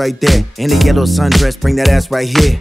right there. And the yellow sundress, bring that ass right here.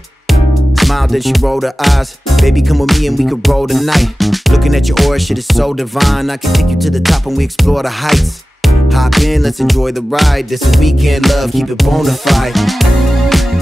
Smile, then she rolled her eyes. Baby, come with me and we could roll tonight. Looking at your aura, shit is so divine. I can take you to the top and we explore the heights. Hop in, let's enjoy the ride. This is weekend love, keep it bona fide.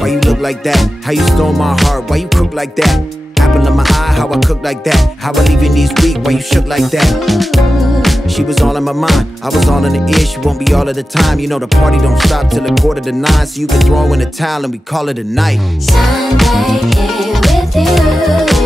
Why you look like that? How you stole my heart? Why you cook like that? Apple in my eye, how I cook like that? How I leave your these weak? Why you shook like that? She was all in my mind, I was all in the ear. She won't be all of the time. You know the party don't stop till a quarter to nine, so you can throw in a towel and we call it a night. Sunday here with you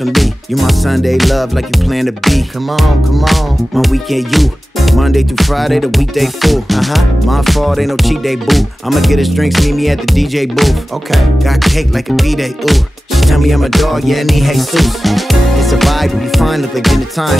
Go and for me. You my Sunday love like you plan to be. Come on, come on. My weekend you. Monday through Friday, the weekday full. Uh huh. My fault, ain't no cheat day, boo. I'ma get us drinks, meet me at the DJ booth. Okay. Got cake like a B day, ooh. She tell me I'm a dog, yeah, need Jesus. It's a vibe, we fine, look like dinner time.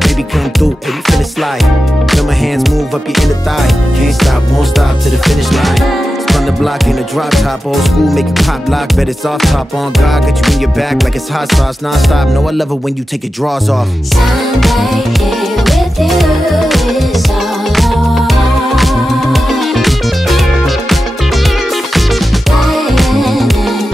Baby, come through, baby, finna slide. Feel my hands move up your inner thigh. Can't stop, won't stop to the finish line. Spun the block in a drop top, old school, make it pop lock, bet it's off top on God, got you in your back like it's hot sauce, non-stop. Know I love it when you take your drawers off. Sunday here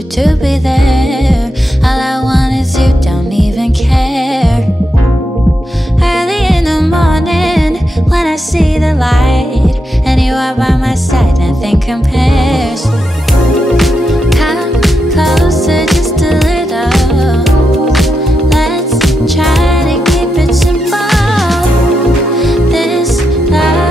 you to be there. All I want is you, don't even care. Early in the morning, when I see the light, and you are by my side, nothing compares.